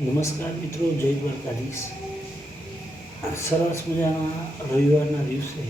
નમસ્કાર મિત્રો, જય દ્વારકાધીશ. સરસ મજાના રવિવારના દિવસે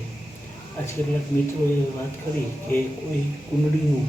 આજ કેટલાક મિત્રોએ વાત કરી કે કોઈ કુંડળીનું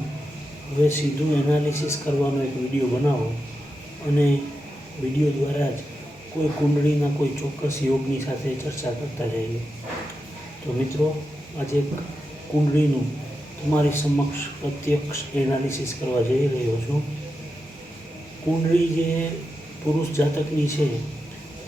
હવે સીધું એનાલિસિસ કરવાનો એક વીડિયો બનાવો અને વીડિયો દ્વારા જ કોઈ કુંડળીના કોઈ ચોક્કસ યોગની સાથે ચર્ચા કરતા જઈએ. તો મિત્રો, આજે કુંડળીનું તમારી સમક્ષ પ્રત્યક્ષ એનાલિસિસ કરવા જઈ રહ્યો છું. કુંડળી જે પુરુષ જાતકની છે,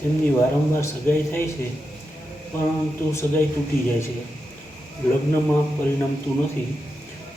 તેમની વારંવાર સગાઈ થાય છે, પરંતુ સગાઈ તૂટી જાય છે. લગ્નમાં પરિણમતું નથી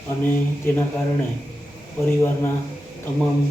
અને તેના કારણે પરિવારના તમામ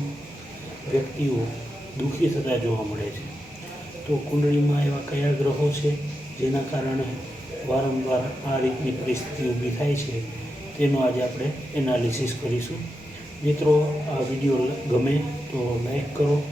વ્યક્તિઓ દુઃખી થતા જોવા મળે છે. તો કુંડળીમાં એવા કયા ગ્રહો છે, જેના કારણે વારંવાર આ રીતની પરિસ્થિતિ ઊભી થાય છે, તેનો આજે આપણે એનાલિસિસ કરીશું. મિત્રો, આ વીડિયો ગમે તો લાઈક કરો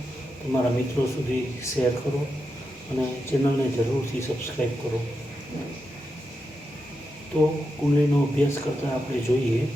તમારા મિત્રો સુધી શેર કરો અને ચેનલને જરૂરથી સબસ્ક્રાઈબ કરો. તો કુંડલીનો અભ્યાસ કરતાં આપણે જોઈએ.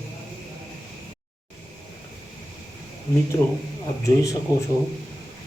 મિત્રો, આપ જોઈ શકો છો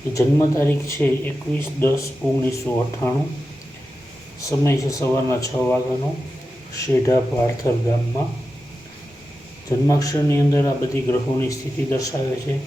કે જન્મ તારીખ છે એકવીસ દસ ઓગણીસો અઠ્ઠાણું. સમય છે સવારના છ વાગ્યાનો. શેઢા પાર્થર ગામમાં. જન્માક્ષરની અંદર આ બધી ગ્રહોની સ્થિતિ દર્શાવે છે.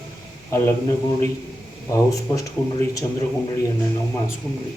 આ લગ્ન કુંડળી ભાવ સ્પષ્ટ કુંડળી, ચંદ્ર કુંડળી અને નવમાંસ કુંડળી.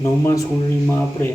નવમાંસ કુંડળીમાં આપણે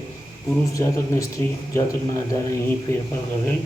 પુરુષ જાતકને સ્ત્રી જાતકના આધારે અહીં ફેરફાર કરેલ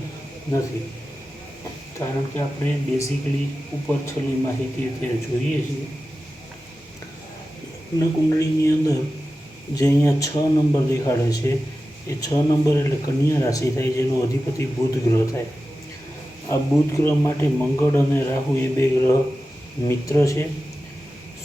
નથી. કારણ કે આપણે બેઝિકલી ઉપર છેલ્લી માહિતી અત્યારે જોઈએ છીએ. લગ્ન કુંડળીની અંદર જે અહીંયા છ નંબર દેખાડે છે, એ છ નંબર એટલે કન્યા રાશિ થાય, જેનો અધિપતિ બુધ ગ્રહ થાય. આ બુધ ગ્રહ માટે મંગળ અને રાહુ એ બે ગ્રહ મિત્ર છે.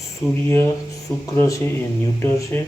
સૂર્ય, શુક્ર છે એ ન્યુટર છે.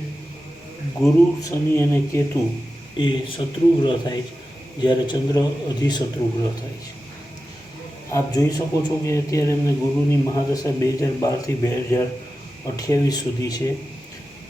ગુરુ, શનિ અને કેતુ એ શત્રુ ગ્રહ થાય છે, જ્યારે ચંદ્ર અધિશત્રુ ગ્રહ થાય છે. આપ જોઈ શકો છો કે અત્યારે એમને ગુરુની મહાદશા બે હજાર બારથી બે હજાર અઠ્યાવીસ સુધી છે.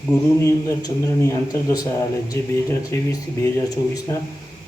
ગુરુની અંદર ચંદ્રની આંતરદશા હાલે જે બે હજાર ત્રેવીસથી બે હજાર ચોવીસના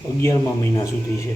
અગિયારમા મહિના સુધી છે.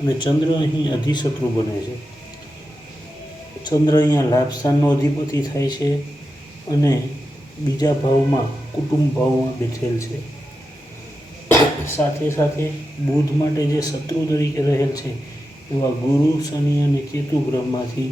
અને ચંદ્ર અહીં અધિશત્રુ બને છે. ચંદ્ર અહીંયા લાભ સ્થાનનો અધિપતિ થાય છે અને બીજા ભાવમાં કુટુંબ ભાવમાં બેઠેલ છે. સાથે સાથે બુધ માટે જે શત્રુ તરીકે રહેલ છે, એવા ગુરુ, શનિ અને કેતુ ગ્રહમાંથી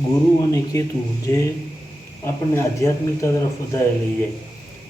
ગુરુ અને કેતુ જે આપણને આધ્યાત્મિકતા તરફ વધારે લઈ જાય,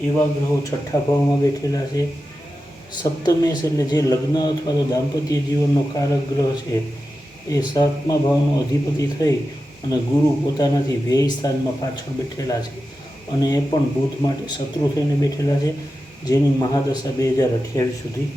એવા ગ્રહો છઠ્ઠા ભાવમાં બેઠેલા છે. સપ્તમેશ એટલે જે લગ્ન અથવા તો દાંપત્ય જીવનનો કારક ગ્રહ છે, એ સાતમા ભાવનો અધિપતિ થઈ અને ગુરુ પોતાનાથી વ્યય સ્થાનમાં પાછળ બેઠેલા છે અને એ પણ બુદ્ધ માટે શત્રુ થઈને બેઠેલા છે, જેની મહાદશા બે હજાર અઠ્યાવીસ સુધી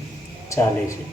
ચાલે છે.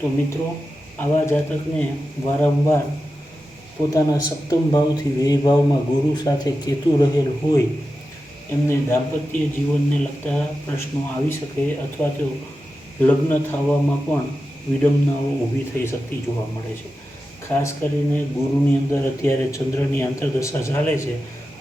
તો મિત્રો, આવા જાતકને વારંવાર પોતાના સપ્તમ ભાવથી વ્યય ભાવમાં ગુરુ સાથે કેતુ રહેલ હોય, એમને દાંપત્ય જીવનને લગતા પ્રશ્નો આવી શકે અથવા તો લગ્ન થવામાં પણ વિડંબનાઓ ઊભી થઈ શકતી જોવા મળે છે. ખાસ કરીને ગુરુની અંદર અત્યારે ચંદ્રની આંતરદશા ચાલે છે,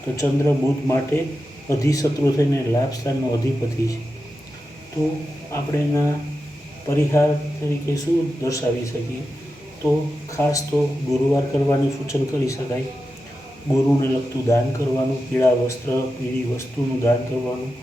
તો ચંદ્ર બુધ માટે અધિશત્રુ થઈને લાભ સ્થાનનો અધિપતિ છે. તો આપણે એના પરિહાર તરીકે શું દર્શાવી શકીએ? તો ખાસ તો ગુરુવાર કરવાનું સૂચન કરી શકાય. ગુરુને લગતું દાન કરવાનું, પીળા વસ્ત્ર, પીળી વસ્તુનું દાન કરવાનું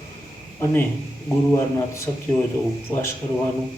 અને ગુરુવારના શક્ય હોય તો ઉપવાસ કરવાનું,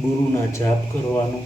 ગુરુના જાપ કરવાનો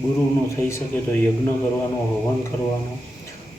ગુરુનો થઈ શકે તો યજ્ઞ કરવાનો, હવન કરવાનો.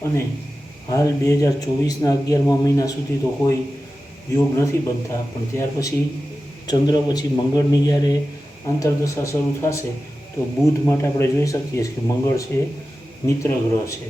અને હાલ બે હજાર ચોવીસના અગિયારમા મહિના સુધી તો કોઈ યોગ નથી બનતા. પણ ત્યાર પછી ચંદ્ર પછી મંગળની જ્યારે આંતરદશા શરૂ થશે, તો બુધ માટે આપણે જોઈ શકીએ કે મંગળ છે, મિત્ર ગ્રહ છે.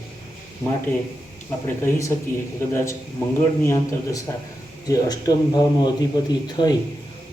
માટે આપણે કહી શકીએ કે કદાચ મંગળની આંતરદશા જે અષ્ટમ ભાવનો અધિપતિ થઈ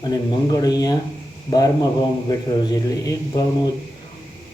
અને મંગળ અહીંયા બારમા ભાવમાં બેઠેલો છે. એટલે એક ભાવનો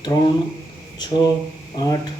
ત્રણ, છ, આઠ,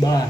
બાર.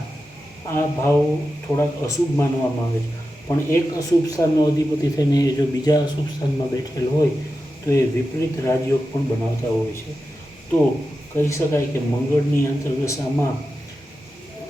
આ ભાવ થોડાક અશુભ માનવામાં આવે છે. પણ એક અશુભ સ્થાનનો અધિપતિ થઈને જો બીજા અશુભ સ્થાનમાં બેઠેલ હોય, તો એ વિપરીત રાજયોગ પણ બનાવતા હોય છે. તો કહી શકાય કે મંગળની આંતરદશામાં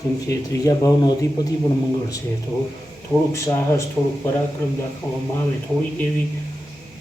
કેમ કે ત્રીજા ભાવનો અધિપતિ પણ મંગળ છે, તો થોડુંક સાહસ, થોડુંક પરાક્રમ દાખવવામાં આવે, થોડીક એવી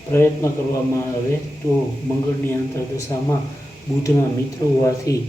પ્રયત્ન કરવામાં આવે, તો મંગળની આંતરદશામાં બુધના મિત્ર હોવાથી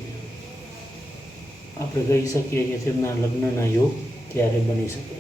આપણે કહી શકીએ કે તેમના લગ્નના યોગ ત્યારે બની શકે.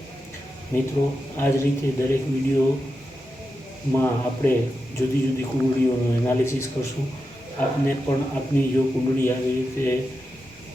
મિત્રો, આ જ રીતે દરેક વિડીયોમાં આપણે જુદી જુદી કુંડળીઓનું એનાલિસિસ કરશું. આપને પણ આપની જો કુંડળી આવી રીતે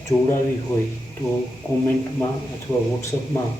જોડાવી હોય તો કોમેન્ટમાં અથવા વોટ્સઅપમાં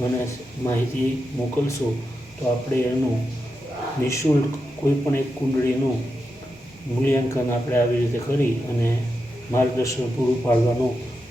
મને માહિતી મોકલશો તો આપણે એનું નિઃશુલ્ક કોઈ પણ એક કુંડળીનું મૂલ્યાંકન આપણે આવી રીતે કરી અને માર્ગદર્શન પૂરું પાડવાનો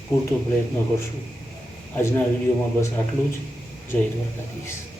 પૂરતો પ્રયત્ન કરશું. આજના વિડીયોમાં બસ આટલું જ. જય દ્વારકાધીશ.